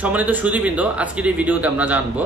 সম্মানিত সুদীবৃন্দ, আজকের এই ভিডিওতে আমরা জানব,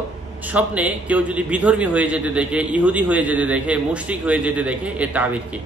স্বপ্নে কেউ যদি বিধর্মী হয়ে যেতে দেখে, ইহুদি হয়ে যেতে দেখে, মুশরিক হয়ে যেতে দেখে, এর তাবির কি?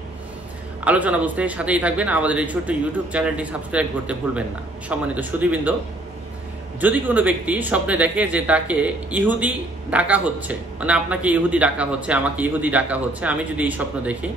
আলোচনা বুঝতে সাথেই থাকবেন, আমাদের এই ছোট্ট ইউটিউব চ্যানেলটি সাবস্ক্রাইব করতে ভুলবেন না। সম্মানিত সুদীবৃন্দ, যদি কোনো ব্যক্তি স্বপ্নে দেখে যে তাকে ইহুদি ডাকা হচ্ছে মানে আপনাকে ইহুদি ডাকা হচ্ছে, আমাকে ইহুদি ডাকা হচ্ছে, আমি যদি এই স্বপ্ন দেখি,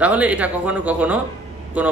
তাহলে এটা কখনো কখনো কোনো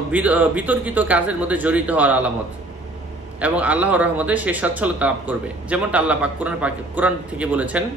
বিতর্কিত কাজের মধ্যে জড়িত হওয়ার আলামত। এবং আল্লাহর রহমতে সে সচ্ছলতা লাভ করবে। যেমনটা আল্লাহ পাক কোরআন পাক- কোরআন থেকে বলেছেন,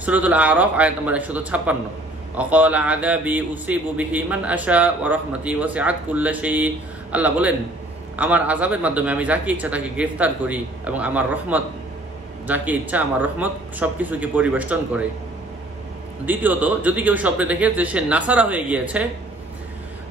সুরতুল আরফ, আয়াত নম্বর একশত ছাপ্পান্ন। অকল আদাবি উসিবু বিহি মান আশা ও রহমতি ওয়াসিআত কুল্লা সেই আল্লাহ বলেন, আমার আজাবের মাধ্যমে আমি যাকে ইচ্ছা তাকে গ্রেফতার করি এবং আমার রহমত, যাকে ইচ্ছা আমার রহমত সবকিছুকে পরিবেষ্টন করে। দ্বিতীয়ত, যদি কেউ স্বপ্নে দেখে যে সে নাসারা হয়ে গিয়েছে,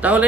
তাহলে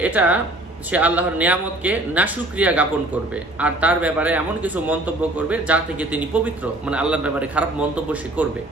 এটা সে আল্লাহর নিয়ামতকে নাশুক্রিয়া জ্ঞাপন করবে। আর তার ব্যাপারে এমন কিছু মন্তব্য করবে, যা থেকে তিনি পবিত্র মানে আল্লাহর ব্যাপারে খারাপ মন্তব্য সে করবে।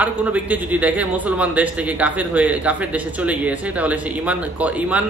আর কোনো ব্যক্তি যদি দেখে মুসলমান দেশ থেকে কাফের হয়ে, কাফের দেশে চলে গিয়েছে, তাহলে সে ইমান ইমান,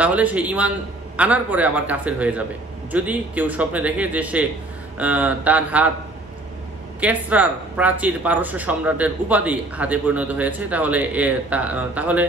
তাহলে সে ইমান আনার পরে আবার কাফের হয়ে যাবে। যদি কেউ স্বপ্নে দেখে যে সে তার হাত কেসরার প্রাচীর পারস্য সম্রাটের উপাধি হাতে পরিণত হয়েছে, তাহলে তাহলে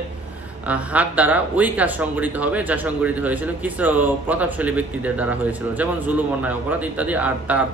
হাত দ্বারা ওই কাজ সংগঠিত হবে যা সংগঠিত হয়েছিল ও প্রতাপশালী ব্যক্তিদের দ্বারা হয়েছিল, যেমন জুলুম, অন্যায়, অপরাধ ইত্যাদি, আর তার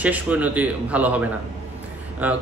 শেষ পরিণতি ভালো হবে না।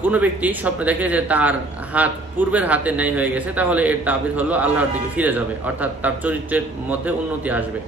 কোনো ব্যক্তি স্বপ্নে দেখে যে তার হাত পূর্বের হাতে ন্যায় হয়ে গেছে, তাহলে এর তাবির হলো আল্লাহর দিকে ফিরে যাবে, অর্থাৎ তার চরিত্রের মধ্যে উন্নতি আসবে।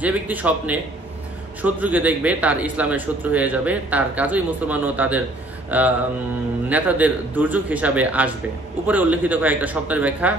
যে ব্যক্তি স্বপ্নে শত্রুকে দেখবে, তার ইসলামের শত্রু হয়ে যাবে, তার কাজই মুসলমান ও তাদের নেতাদের দুর্যোগ হিসাবে আসবে। উপরে উল্লেখিত কয়েকটা স্বপ্নের ব্যাখ্যা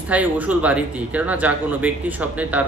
স্থায়ী ওসুল বা রীতি। কেননা যা কোনো ব্যক্তি স্বপ্নে তার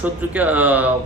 শত্রুকে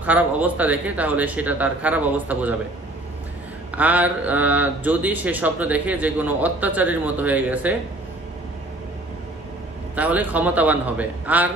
খারাপ অবস্থা দেখে, তাহলে সেটা তার খারাপ অবস্থা বোঝাবে। আর যদি সে স্বপ্ন দেখে যে কোনো অত্যাচারীর মতো হয়ে গেছে, তাহলে ক্ষমতাবান হবে। আর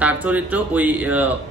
তার চরিত্র ওই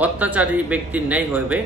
অত্যাচারী ব্যক্তির ন্যায় হবে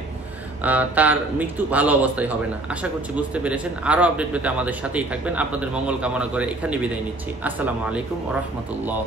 তার মৃত্যু ভালো অবস্থায় হবে না। আশা করছি বুঝতে পেরেছেন। আরও আপডেট পেতে আমাদের সাথেই থাকবেন। আপনাদের মঙ্গল কামনা করে এখানে বিদায় নিচ্ছি। আসসালামু আলাইকুম রহমতুল্লাহ।